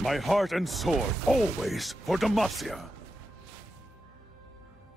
My heart and sword, always for Demacia.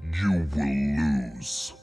You will lose.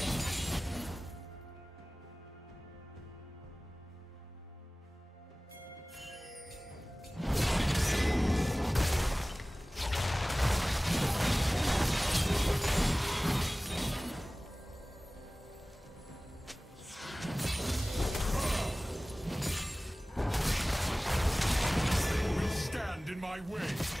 way.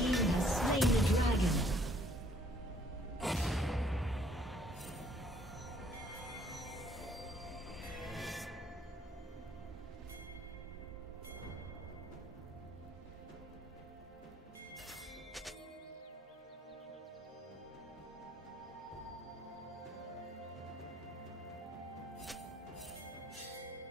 Team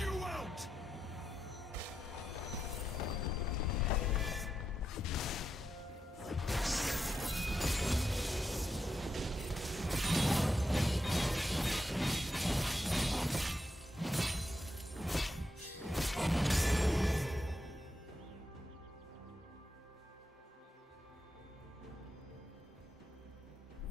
you out!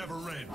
Never end.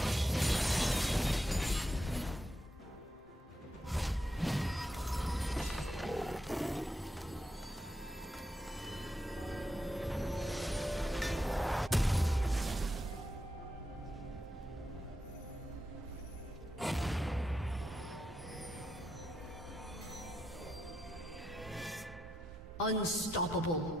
Unstoppable.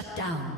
Shut down.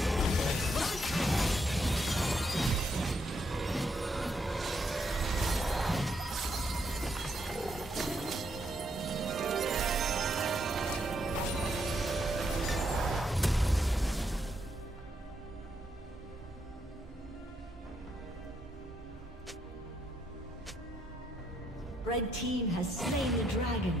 Red team has slain the dragon.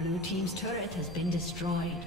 Blue team's turret has been destroyed.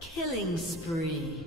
Killing spree.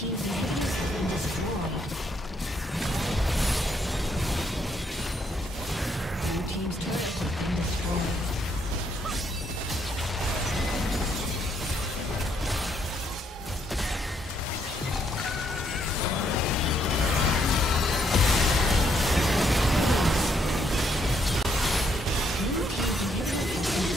Team